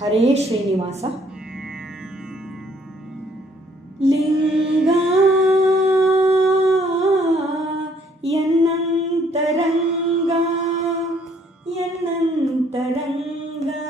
हरे श्रीनिवास। लिङ्गा यन्नन्तरङ्गा यन्नन्तरङ्गा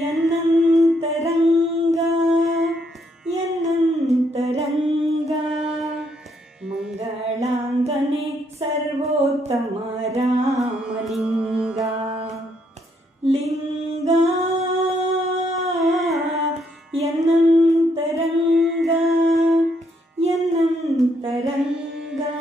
यन्नन्तरङ्गा यन्नन्तरङ्गा मङ्गलाङ्गणे सर्वोत्तमराणि यन्नन्तरङ्गा यन्नन्तरङ्गा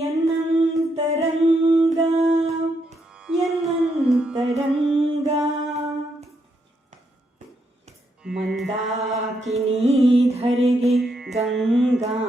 यन्नन्तरङ्गा यन्नन्तरङ्गा। मन्दाकिनीधरे गङ्गाम्बूमज्जनवे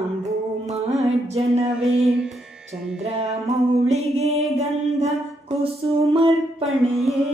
चन्द्रमौळिगे गन्ध कुसुमर्पणये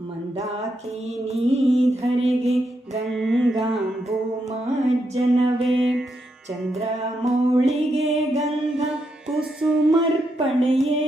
ಕುಸುಮರ್ಪಣೆಯೇ ಮಂದಾಕಿನಿ ಧರೆಗೆ ಗಂಗಾಂಬು ಮಜ್ಜನವೇ. ಚಂದ್ರಮೌಳಿಗೆ ಗಂಧ ಕುಸುಮರ್ಪಣೆಯೇ.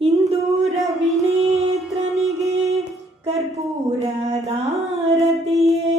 ಇಂದು ರವಿನೇತ್ರನಿಗೆ ಕರ್ಪೂರದಾರತಿಯೇ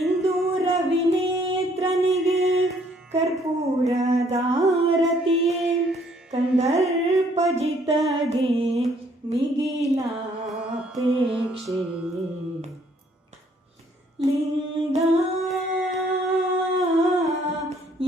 ಇಂದು ರವಿನೇತ್ರನಿಗೆ ಕರ್ಪೂರದಾರತಿಯೇ ಕಂದರ್ಪಜಿತಗೆ ಮಿಗಿಲಾಪೇಕ್ಷೆ सापेक्षे लिङ्गा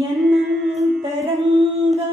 यन्नरङ्गा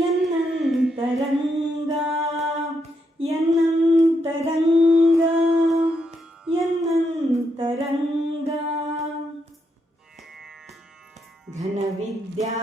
यन्नन्तरङ्गा यन्नन्तरङ्गा यन्नन्तरङ्गा। घनविद्या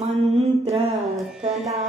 मन्त्रकला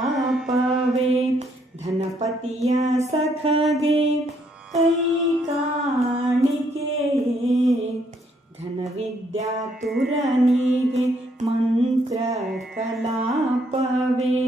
धनपतिया सखगे कई काणिके धन विद्या तुरनिगे मंत्र कलापवे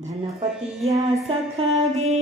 धनपतिया सखगे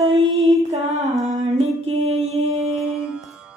कई काणिके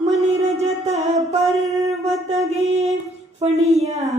मनिरजत पर्वतगे फणिया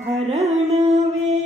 भरण वे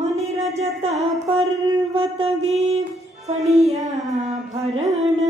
मनिरजत प पणिया भरण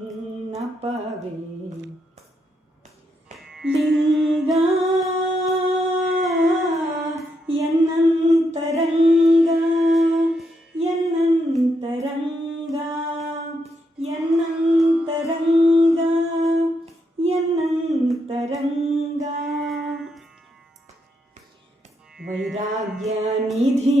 वैराग्यनिधि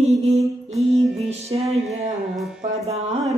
विषय पदार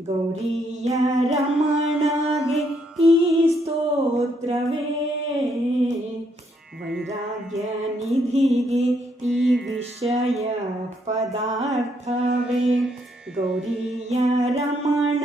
गौरीयरमणे कि स्तोत्रव। वैराग्यनिधि विषय पदव गौरीयरमण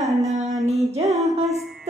ವಿಠಲನ ನಿಜ ಹಸ್ತ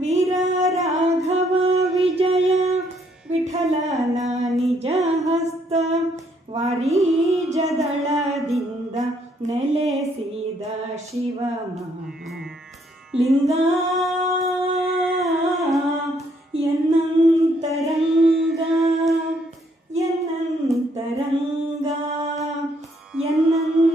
ವೀರ ರಾಘವ ವಿಜಯ ವಿಠಲನ ನಿಜ ಹಸ್ತ ವಾರೀಜದಳದಿಂದ ನೆಲೆಸಿದ ಶಿವ ಲಿಂಗ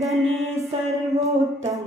गणे सर्वोत्तम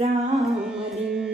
रामलिङ्ग